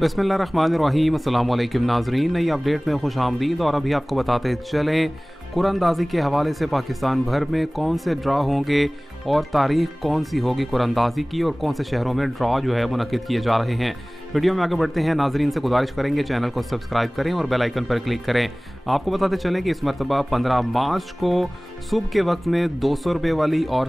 बसमीम अल्लाम नाजरीन, नई अपडेट में खुश आमदीद और अभी आपको बताते चलें, कुरंदाजी के हवाले से पाकिस्तान भर में कौन से ड्रा होंगे और तारीख कौन सी होगी कुरंदाजी की और कौन से शहरों में ड्रा जो है मुनद किए जा रहे हैं। वीडियो में आगे बढ़ते हैं। नाजरीन से गुजारिश करेंगे, चैनल को सब्सक्राइब करें और बेलाइकन पर क्लिक करें। आपको बताते चलें कि इस मरतबा 15 मार्च को सुबह के वक्त में दो सौ रुपये वाली और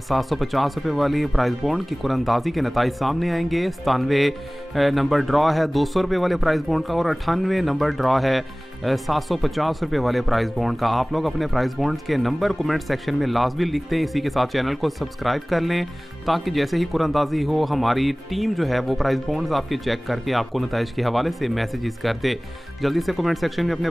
सात सौ पचास रुपये वाली प्राइस बॉन्ड की कुरंदाजी के नतज सामने आएँगे। सतानवे नंबर ड्रा है दो सौ रुपये वाले प्राइस बॉन्ड का और अट्ठानवे नंबर ड्रा है सात सौ पचास रुपये वाले प्राइस बॉन्ड का। आप लोग अपने प्राइस बॉन्ड के नंबर कमेंट सेक्शन में लाजमी लिखते हैं। इसी के साथ चैनल को सब्सक्राइब कर लें ताकि जैसे ही कुरंदाजी हो, हमारी टीम जो है वो प्राइस बॉन्ड्स आपके चेक करके आपको नतज के हवाले से मैसेजेस कर दे। जल्दी से कमेंट सेक्शन में अपने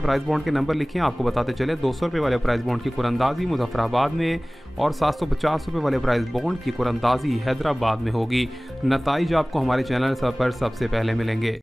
प्राइस बॉन्ड के नंबर लिखें, आपको बताते चले। दो सौ रुपये वाले प्राइस बॉन्ड की कुरंदाजी मुजफ्फराबाद में और सात सौ पचास रुपये वाले प्राइस बॉन्ड की कुरंदाजी हैदराबाद में होगी। नतज आपको हमारे चैनल पर सबसे पहले मिलेंगे।